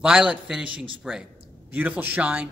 Violet finishing spray. Beautiful shine,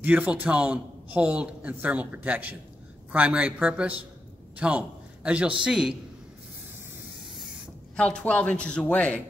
beautiful tone, hold, and thermal protection. Primary purpose, tone. As you'll see, held 12 inches away,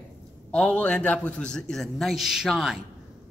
all we'll end up with is a nice shine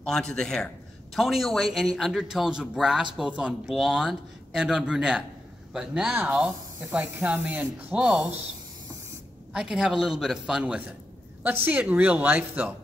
onto the hair. Toning away any undertones of brass both on blonde and on brunette. But now, if I come in close, I can have a little bit of fun with it. Let's see it in real life though.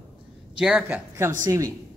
Jerica, come see me.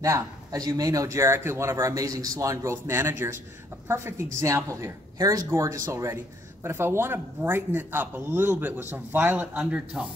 Now, as you may know, Jerica, one of our amazing salon growth managers, a perfect example here. Hair is gorgeous already, but if I want to brighten it up a little bit with some violet undertone,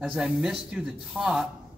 as I mist through the top,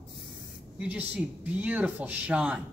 you just see beautiful shine.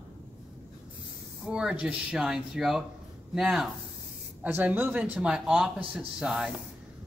Gorgeous shine throughout. Now, as I move into my opposite side,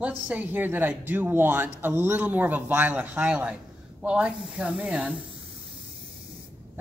let's say here that I do want a little more of a violet highlight. Well, I can come in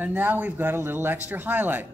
and now we've got a little extra highlight.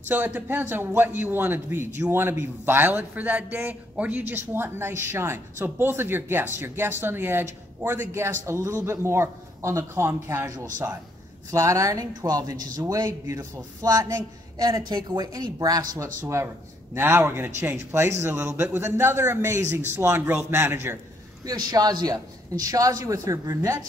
So it depends on what you want it to be. Do you want to be violet for that day or do you just want nice shine? So both of your guests, your guest on the edge or the guest a little bit more on the calm casual side. Flat ironing, 12 inches away, beautiful flattening, and a take away any brass whatsoever. Now we're going to change places a little bit with another amazing salon growth manager. We have Shazia. And Shazia with her brunette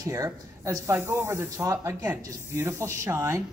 here, as if I go over the top, again, just beautiful shine,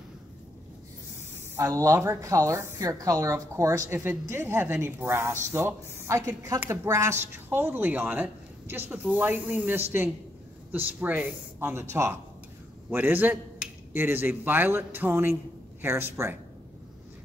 I love her color, pure color of course. If it did have any brass though, I could cut the brass totally on it just with lightly misting the spray on the top. What is it? It is a violet toning hairspray.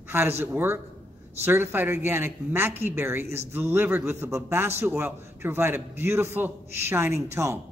How does it work? Certified organic Maqui Berry is delivered with the babassu oil to provide a beautiful shining tone.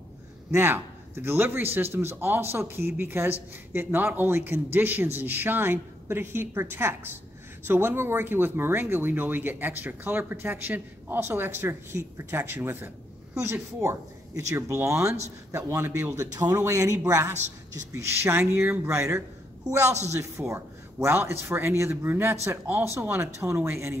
Now, the delivery system is also key because it not only conditions and shine, but it heat protects. So when we're working with Moringa, we know we get extra color protection, also extra heat protection with it. Who's it for? It's your blondes that want to be able to tone away any brass, just be shinier and brighter. Who else is it for? Well, it's for any of the brunettes that also want to tone away any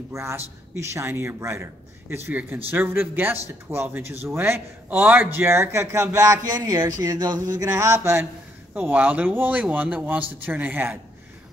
brass, be shinier brighter. It's for your conservative guest at 12 inches away, or Jerica, come back in here. She didn't know this was going to happen. The wild and woolly one that wants to turn ahead.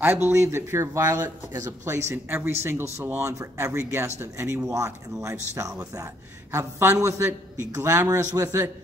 I believe that Pure Violet has a place in every single salon for every guest of any walk and lifestyle with that. Have fun with it, be glamorous with it.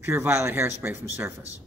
Pure Violet Hairspray from Surface.